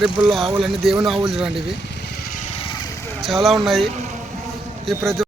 అరిపుల్లో ఆవులు అన్ని దేవుని ఆవులు చూడండి ఇవి. చాలా ఉన్నాయి. ఈ ప్రతి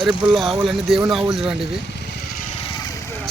అరిపుల్లో ఆవులు అన్ని దేవుని ఆవులు చూడండి ఇవి.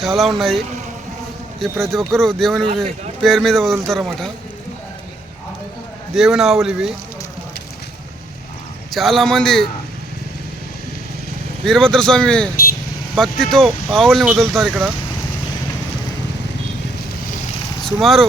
చాలా ఉన్నాయి. ఈ ప్రతి ఒక్కరూ దేవుని పేరు మీద వదులుతారన్నమాట. దేవుని ఆవులు ఇవి. చాలామంది వీరభద్రస్వామి భక్తితో ఆవుల్ని వదులుతారు ఇక్కడ. సుమారు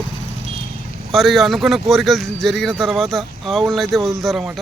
వారి అనుకున్న కోరికలు జరిగిన తర్వాత ఆవులను అయితే వదులుతారన్నమాట.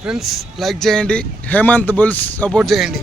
ఫ్రెండ్స్ లైక్ చేయండి హేమంత్ బుల్స్ సపోర్ట్ చేయండి.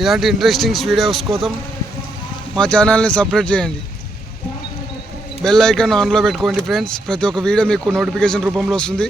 ఇలాంటి ఇంట్రెస్టింగ్స్ వీడియోస్ కోసం మా ఛానల్ని సపరేట్ చేయండి. బెల్ ఐకాన్ ఆన్లో పెట్టుకోండి ఫ్రెండ్స్ ప్రతి ఒక్క వీడియో మీకు నోటిఫికేషన్ రూపంలో వస్తుంది.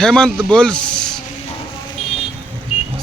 హేమంత్ బోల్స్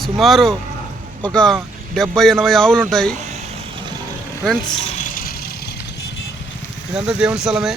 సుమారు ఒక డెబ్బై ఎనభై ఆవులు ఉంటాయి. ఫ్రెండ్స్ ఇదంతా దేవుని స్థలమే.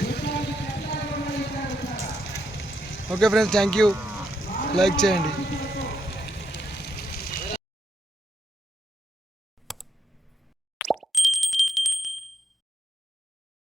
Okay friends thank you like చేయండి.